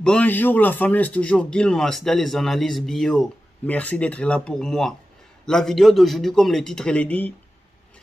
Bonjour la famille, c'est toujours Gilmas dans les analyses bio. Merci d'être là pour moi. La vidéo d'aujourd'hui, comme le titre le dit,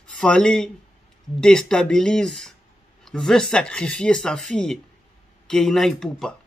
Fali déstabilise, veut sacrifier sa fille, Keina Ipupa.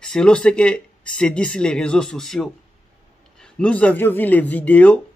Selon ce que se dit sur les réseaux sociaux, nous avions vu les vidéos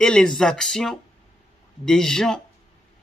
et les actions des gens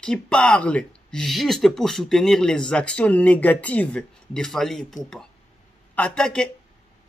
qui parlent juste pour soutenir les actions négatives de Fali Ipupa. Attaque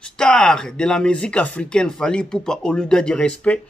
star de la musique africaine Fali Ipupa au lieu du respect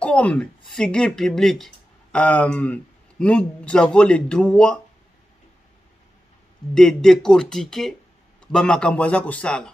comme figure publique euh, nous avons le droit de décortiquer bamakambo aza kosala.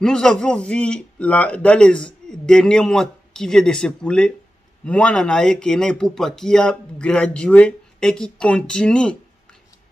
Nous avons vu la, dans les derniers mois qui viennent de s'écouler mwana na ye kena epupa qui a gradué et qui continue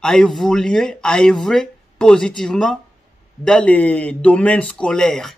à évoluer à œuvrer positivement dans les domaines scolaires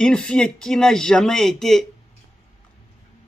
une fille qui n'a jamais été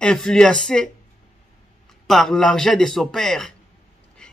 influencée par l'argent de son père.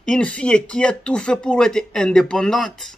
Une fille qui a tout fait pour être indépendante.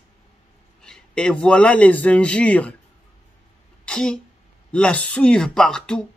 Et voilà les injures qui la suivent partout.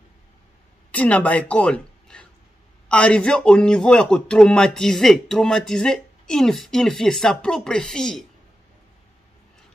Tina ba école. Arrivé au niveau à traumatiser, traumatiser une, fille, sa propre fille.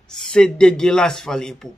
C'est dégueulasse, fallait pour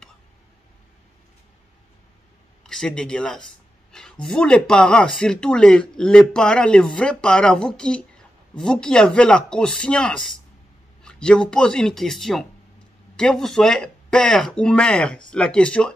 c'est dégueulasse. Vous les parents, surtout les, les parents, les vrais parents, vous qui, vous qui avez la conscience, je vous pose une question. Que vous soyez père ou mère, la question,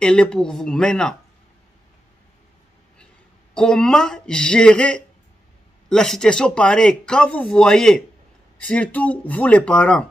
elle est pour vous maintenant. Comment gérer la situation pareille. Quand vous voyez, surtout vous les parents,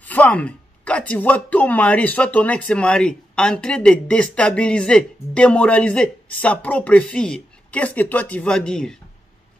femmes, quand tu vois ton mari, soit ton ex-mari, en train de déstabiliser, démoraliser sa propre fille, qu'est-ce que toi tu vas dire?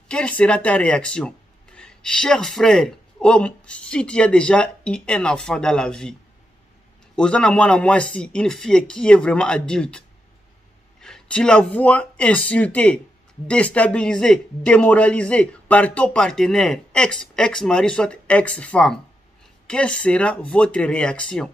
Quelle sera ta réaction? Cher frère, oh, si tu as déjà eu un enfant dans la vie, moi, moi si une fille qui est vraiment adulte, tu la vois insultée, déstabilisée, démoralisée par ton partenaire, ex-mari, soit ex-femme. Quelle sera votre réaction?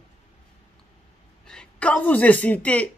Quand vous insultez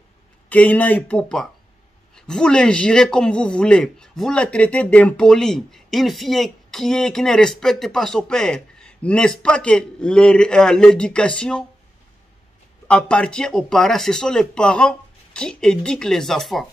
Keina Ipupa, vous l'injurez comme vous voulez, vous la traitez d'impoli, une fille qui, est, qui ne respecte pas son père. N'est-ce pas que l'éducation appartient aux parents? Ce sont les parents qui éduquent les enfants.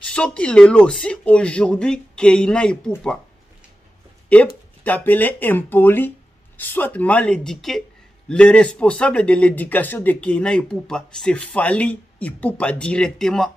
Est là, si aujourd'hui Keina est appelé impoli, soit mal éduqué, le responsable de l'éducation de Keina Ipupa, c'est Fali Ipupa directement.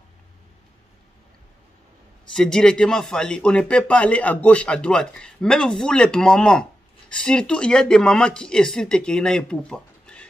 C'est directement Fali. On ne peut pas aller à gauche, à droite. Même vous les mamans, surtout il y a des mamans qui insultent Keina Ipupa.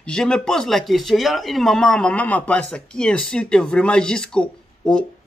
Je me pose la question, il y a une maman, maman ma passe, qui insulte vraiment jusqu'au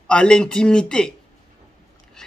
à l'intimité.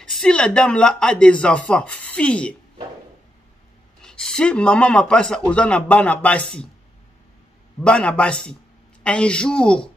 Si la dame là a des enfants, filles, si maman ma passe aux bana basi, bana basi. Un jour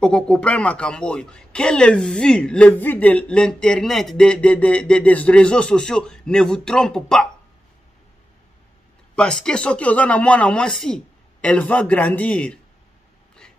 okokoprenre makambo oyo. Que les vues les vues de l'internet de, de, de, de, des réseaux sociaux ne vous trompent pas. Parce que soki oza na mwana mwasi elle va grandir.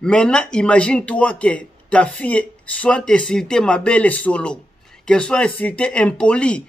Maintenant imagine-toi que ta fille soit insultée ma belle solo. Qu'elle soit insultée impolie.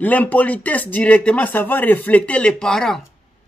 L'impolitesse directement ça va refléter les parents.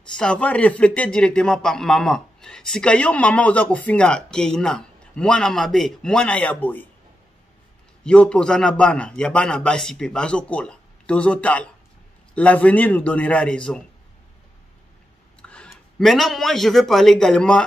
Ça va refléter directement par maman. Sika yo mama oza kofinga keina mwana mabe mwana ya yo mpe oza na bana ya bana basi mpe bazokola tozotala. L'avenir nous donnera raison maintenant moi je vais parler également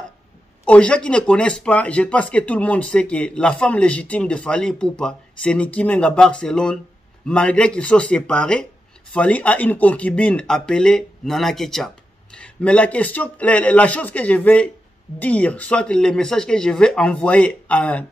aux gens qui ne connaissent pas je pense que tout le monde sait que la femme légitime de Fali Poupa c'est Niki Menga Barcelone. Malgré qu'ils sont séparés Fali a une concubine appelée Nana Ketchup. Mais la question, la, chose que je vais dire, soit le message que je vais envoyer à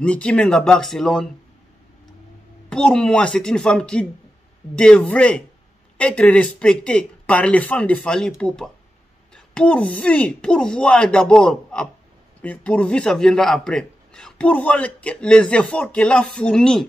Niki Menga Barcelone, pour moi, c'est une femme qui devrait être respectée par les fans de Fali Poupa. Pourvu, pour voir d'abord, pourvu ça viendra après, pour voir les efforts qu'elle a fournis.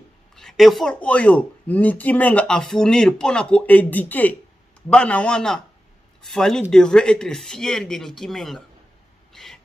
Effort oyo niki menga afournir mpona koédike bana wana fali devrait être fier de niki menga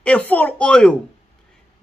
effort oyo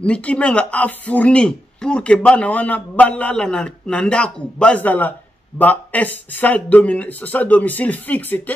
niki menga afourni pour que bana wana balala na, ndako bazala ba sa, domi, sa domicile fixe te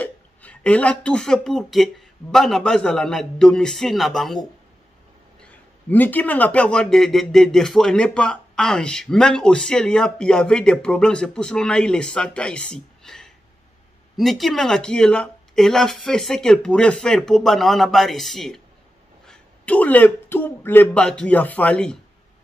elle a tout fait pour que bana bazala na domicile na bango. Niki menga peut avoir des, des, des défauts elle n'est pas ange. Même au ciel il y, a, il y avait des problèmes c'est pour cela qu'on a eu les satan ici. Niki menga qui est là elle a fait ce qu'elle pourrait faire pour bana wana ba réussir. Tous les tous les bato ya fali.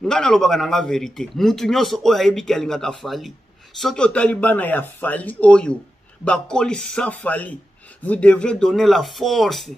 Ngai nalobaka na nga verité mutu nyonso oyo ayebi ke alingaka fali soki otali bana ya fali oyo bakoli sa fali vous devrez donner la force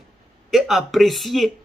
et apprécier.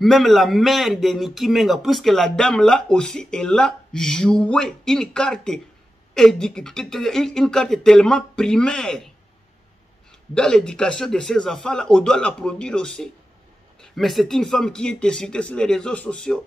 Même la mère de Niki Menga puisque la dame là aussi elle a joué une carte une carte tellement primaire dans l'éducation de ces enfants là on doit la produire aussi. Mais c'est une femme qui est insultée sur les réseaux sociaux.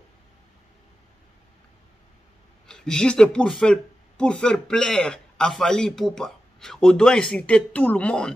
Juste pour faire, pour faire plaire à Fali Poupa. On doit insulter tout le monde.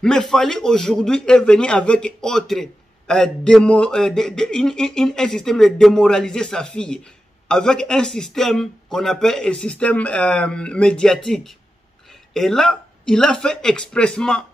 Mais Fali aujourd'hui est venu avec autre, euh, démo, euh, une, une, un système de démoraliser sa fille, avec un système qu'on appelle un système euh, médiatique. Et là, il a fait expressement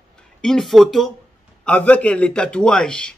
une photo avec les tatouages.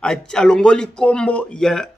À Longoli Kombo, il y a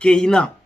Keina.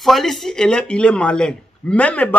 Fali si il est malin. Même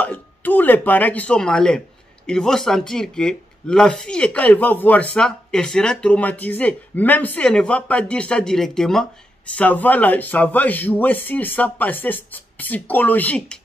tous les parents qui sont malins, ils vont sentir que la fille, quand elle va voir ça, elle sera traumatisée. Même si elle ne va pas dire ça directement, ça va, la, ça va jouer sur sa passé psychologique.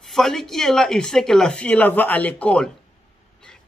Fali qui est là, il sait que la fille là va à l'école.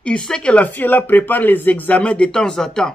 Il sait que la fille là prépare les examens de temps en temps.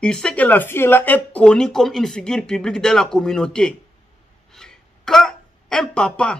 Il sait que la fille là est connue comme une figure publique dans la communauté. Un papa,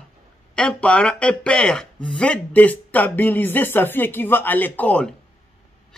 un parent, un père veut déstabiliser sa fille qui va à l'école,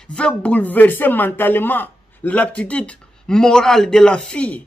veut bouleverser mentalement l'aptitude morale de la fille,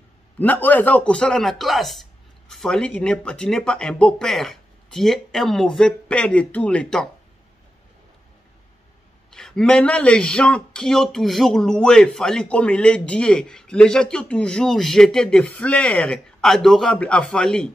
fallait tu n'es pas un beau père, tu es un mauvais père de tous les temps. Maintenant, les gens qui ont toujours loué Fali comme il est dit, les gens qui ont toujours jeté des fleurs adorables à Fali,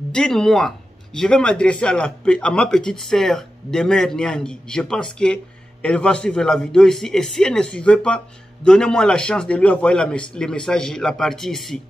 dites-moi, je vais m'adresser à, ma petite sœur Demer Nyangui. Je pense qu'elle va suivre la vidéo ici. Et si elle ne suivait pas, donnez-moi la chance de lui envoyer les messages, la partie ici.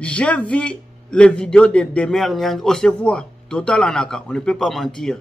J'ai vu les vidéos de Demer Nyangui. On se voit, total anaka, on ne peut pas mentir.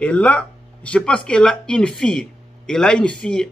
Et là, je pense qu'elle a une fille. Elle a une fille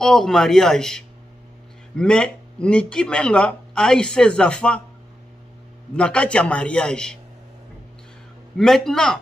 hors mariage. Mais Niki Menga a eu ses affaires na kati ya mariage. Maintenant,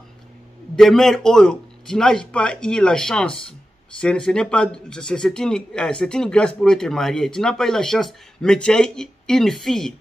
des mères oyo, n'as pas eu la chance. Ce, n'est pas, c'est une, c'est une grâce pour être marié. Tu n'as pas eu la chance, mais tu as eu une fille.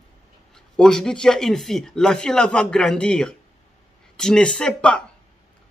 Aujourd'hui, tu as une fille. La fille là va grandir. Tu ne sais pas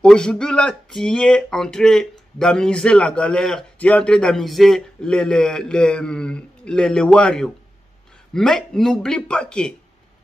Aujourd'hui, là, tu es en train d'amuser la galère, tu es en train d'amuser les, les, les, les, les. Mais n'oublie pas que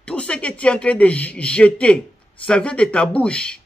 tout ce que tu es en train de jeter, ça vient de ta bouche.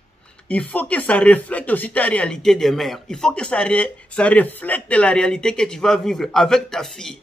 Il faut que ça reflète aussi ta réalité de mère. Il faut que ça, reflète la réalité que tu vas vivre avec ta fille.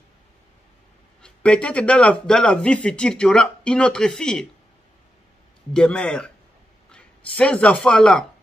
Peut-être dans la, dans la vie future, tu auras une autre fille de mère. Ces affaires-là,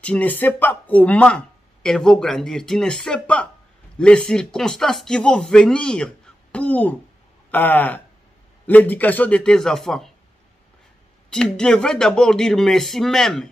tu ne sais pas comment elles vont grandir. Tu ne sais pas les circonstances qui vont venir pour euh, l'éducation de tes enfants. Tu devrais d'abord dire merci même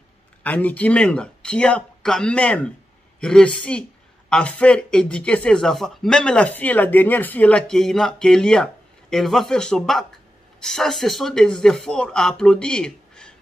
à Niki Menga qui a quand même réussi à faire éduquer ses enfants. Même la fille, la dernière fille là, Kélia, elle va faire son bac. Ça, ce sont des efforts à applaudir.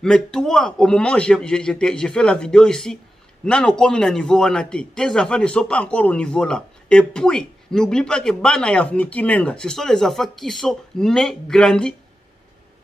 Mais toi, au moment où j'ai fait la vidéo ici, nano komi niveau wana te. Tes enfants ne sont pas encore au niveau là. Et puis, n'oublie pas que Bana ya Niki Menga, ce sont les enfants qui sont nés, grandis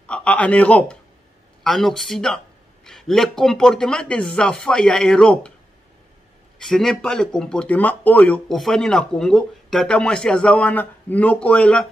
en Europe, en Occident. Le comportement des enfants ya Europe, ce n'est pas le comportement oyo ofani na Congo, tata mwasi aza wana noko ela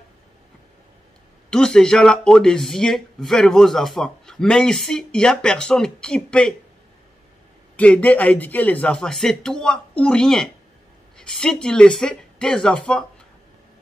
Tous ces gens-là ont des yeux vers vos enfants. Mais ici, il n'y a personne qui peut t'aider à éduquer les enfants. C'est toi ou rien. Si tu laisses tes enfants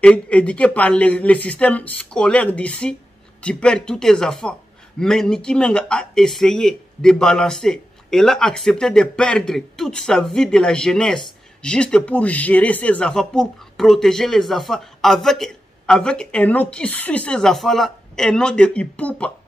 éduqués par le, système scolaire d'ici, tu perds tous tes enfants. Mais Niki Menga a essayé de balancer. Elle a accepté de perdre toute sa vie de la jeunesse juste pour gérer ses enfants, pour protéger les enfants avec, avec un nom qui suit ces enfants-là, un nom de Ipoupa.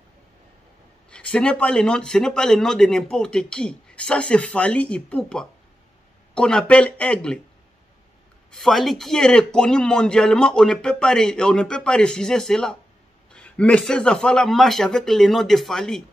Ce n'est pas le nom, ce n'est pas le nom de n'importe qui. Ça, c'est Fali Ipoupa, qu'on appelle Aigle. Fali qui est reconnu mondialement, on ne peut pas, on ne peut pas refuser cela. Mais ces enfants-là marchent avec le nom de Fali.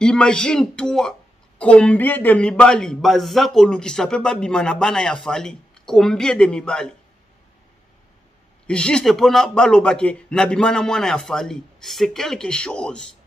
Imagine-toi combien de mibali baza kolukisa mpe babima na bana ya Fali. Combien de mibali? Juste mpona baloba ke na mwana ya Fali. C'est quelque chose.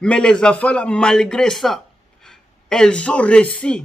Mais les enfants là, malgré ça, elles ont réussi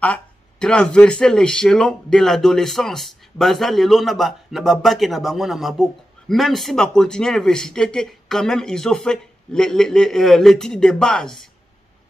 à traverser l'échelon de l'adolescence. Baza lelo na ba na ba bac na bango na maboko. Même si ba continuer l'université, quand même ils ont fait l'étude les, de base.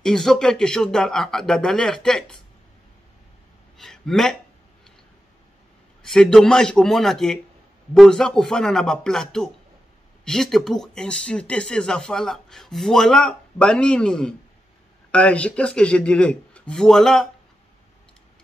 Ils ont quelque chose dans, dans, leur tête. Mais c'est dommage au monde que boza kofana na ba plateau juste pour insulter ces enfants-là. Voilà, Banini, euh, qu'est-ce que je dirais? Voilà,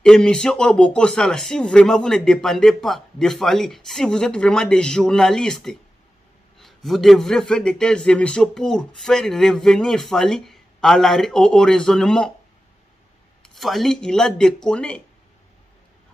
émission Oboko Sala. Si vraiment vous ne dépendez pas de Fali, si vous êtes vraiment des journalistes, vous devrez faire de telles émissions pour faire revenir Fali à au, raisonnement. Fali, il a déconné.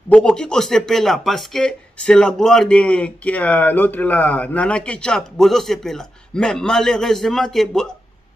bokoki kosepela parce que c'est la gloire de euh, l'autre là nana ketchup bozosepela mais malheureusement que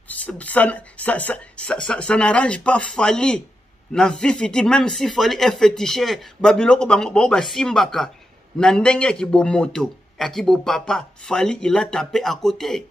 ça, ça, ça, ça n'arrange pas fali na vie future même si fali est féticheur babiloko bango bao basimbaka. Na ndenge ya kibomoto ya kibopapa fali il a tapé à côté.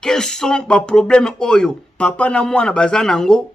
Quels sont baproblème oyo? Papa na mwana baza nango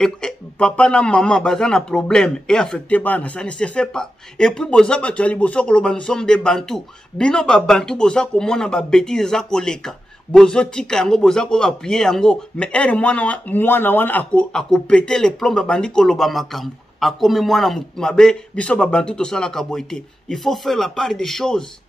et, et, papa na maman baza na problème et affecté bana ça ne se fait pas. Et puis boza bato ya liboso koloba nous sommes des bantu. Bino babantu boza komona babétise eza koleka bozotika yango boza koappuye yango. Mais ere mwana, mwana wana akopete ako le plombe abandi koloba makambo. Akomi mwana mabe biso babantu tosalaka boye te il faut faire la part des choses.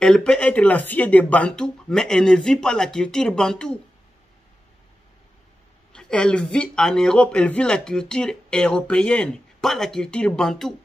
Elle peut être la fille de bantu mais elle ne vit pas la culture bantu. Elle vit en Europe, elle vit la culture européenne, pas la culture bantou.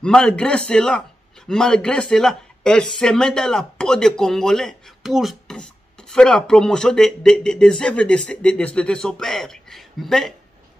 Malgré cela, malgré cela, elle se met dans la peau des Congolais pour, pour faire la promotion des, des, des œuvres de, de, de, de, son père. Mais,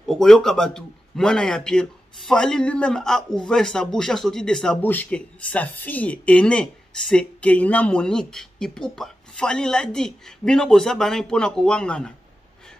Okoyoka Batu, Mwana ya Pierre, Fali lui-même a ouvert sa bouche, a sorti de sa bouche que sa fille aînée, c'est Keina Monique, Ipupa. Fali l'a dit. Bino boza bana ipona ko wangana.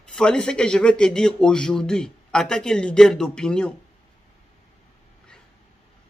Fallait ce que je vais te dire aujourd'hui, en tant que leader d'opinion.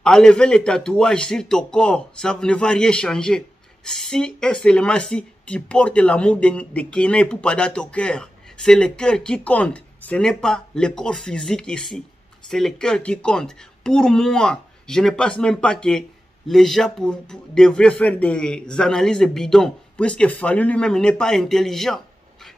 Enlever les tatouages sur ton corps, ça ne va rien changer. Si et seulement si tu portes l'amour de, de Kena et Poupa dans ton cœur, c'est le cœur qui compte. Ce n'est pas le corps physique ici. C'est le cœur qui compte. Pour moi, je ne pense même pas que les gens pour, devraient faire des analyses bidons, puisque Fallu lui-même n'est pas intelligent.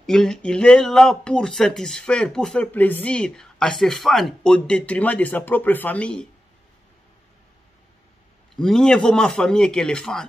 Il, il, est là pour satisfaire, pour faire plaisir à ses fans au détriment de sa propre famille. Mieux vaut ma famille que les fans.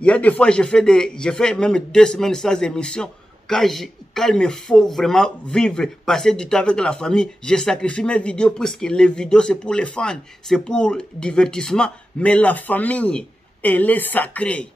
Il y a des fois, je fais, des, je fais même deux semaines sans émission. Quand, je, il me faut vraiment vivre, passer du temps avec la famille, je sacrifie mes vidéos puisque les vidéos c'est pour les fans, c'est pour divertissement. Mais la famille, elle est sacrée.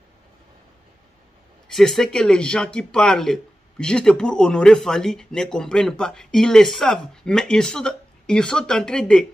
C'est ce que les gens qui parlent juste pour honorer Fali, ne comprennent pas. Ils le savent, mais ils sont, ils sont en train de...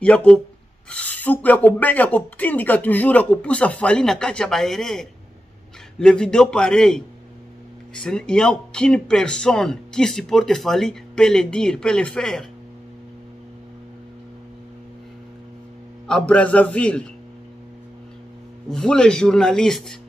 yako suku yako be yako tindika toujours yako poussa Fali na kati ya baerreur. Les vidéos pareilles, il n'y a aucune personne qui supporte Fali peut le dire, peut le faire. À Brazzaville, vous les journalistes,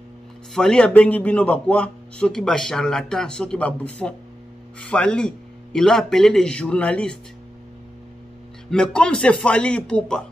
Fali abengi bino bakwa soki ba charlatan, soki ba bouffon. Fali, il a appelé les journalistes. Mais comme c'est Fali Poupa,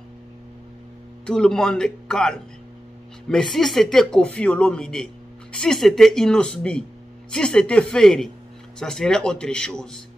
tout le monde est calme. Mais si c'était Kofi Olomide, si c'était Inosbi, si c'était Ferry, ça serait autre chose.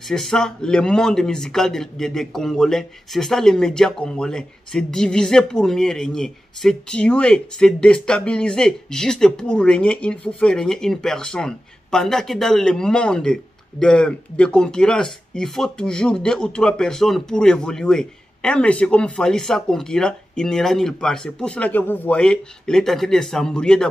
C'est ça le monde musical des de, de Congolais. C'est ça les médias congolais. C'est diviser pour mieux régner. C'est tuer, c'est déstabiliser juste pour régner. Il faut faire régner une personne. Pendant que dans le monde de, de concurrence, il faut toujours deux ou trois personnes pour évoluer. Un monsieur comme Falissa Konkira, il n'ira nulle part. C'est pour cela que vous voyez, il est en train de s'embrouiller dans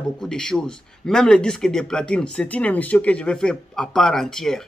beaucoup de choses. Même le disque de platine, c'est une émission que je vais faire à part entière.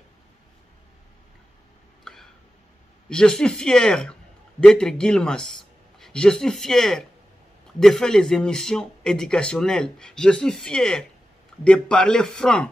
Je suis fier d'être Gilmas. Je suis fier de faire les émissions éducationnelles. Je suis fier de parler franc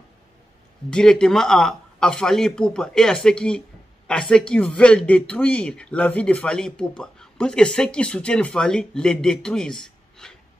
directement à, à Fali Poupa et à ceux qui à ceux qui veulent détruire la vie de Fali Poupa. Puisque ceux qui soutiennent Fali les détruisent.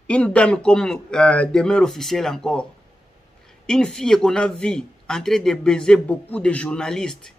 Une dame comme euh, demeure officielle encore. Une fille qu'on a vue en train de baiser beaucoup de journalistes.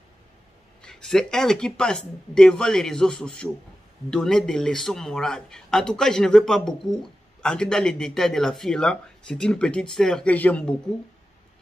C'est elle qui passe devant les réseaux sociaux, donner des leçons morales. En tout cas, je ne vais pas beaucoup entrer dans les détails de la fille là. C'est une petite sœur que j'aime beaucoup.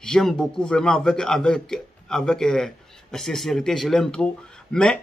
J'aime beaucoup vraiment avec, avec, avec euh, la sincérité, je l'aime trop. Mais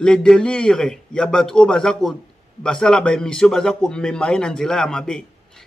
les délires, il y a bateau bazako basala ba émission bazako memaye na nzela ya mabe.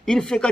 Une fille quand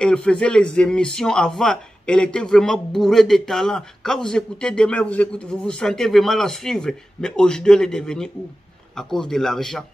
elle faisait les émissions avant, elle était vraiment bourrée de talent. Quand vous écoutez demain, vous écoutez, vous vous sentez vraiment la suivre. Mais aujourd'hui, elle est devenue où? À cause de l'argent,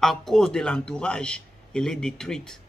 à cause de l'entourage, elle est détruite.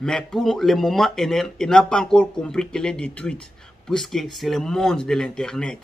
Mais pour le moment, elle n'a pas encore compris qu'elle est détruite, puisque c'est le monde de l'Internet.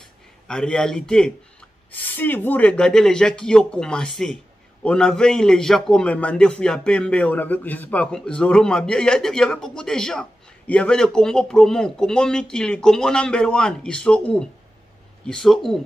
En réalité, si vous regardez les gens qui ont commencé, on avait les gens comme Mandefou Yapembe, on avait, je sais pas, Zoro Mabia, il y avait beaucoup de gens. Il y avait le Congo Promo, Congo Mikili, Congo Number One. Ils sont où? Ils sont où?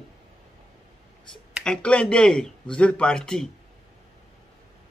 Un clin d'œil, vous êtes partis.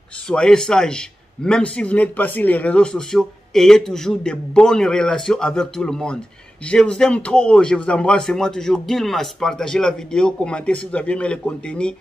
Soyez sages. Même si vous n'êtes pas sur les réseaux sociaux, ayez toujours de bonnes relations avec tout le monde. Je vous aime trop, je vous embrasse. C'est moi toujours Gilmas. Partagez la vidéo, commentez si vous avez aimé le contenu.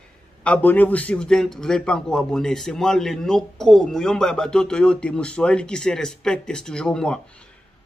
Abonnez-vous si vous n'êtes vous pas encore abonné. C'est moi le Noko, Muyomba Batoto Yote, Moussoël qui se respecte, c'est toujours moi.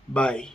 Bye.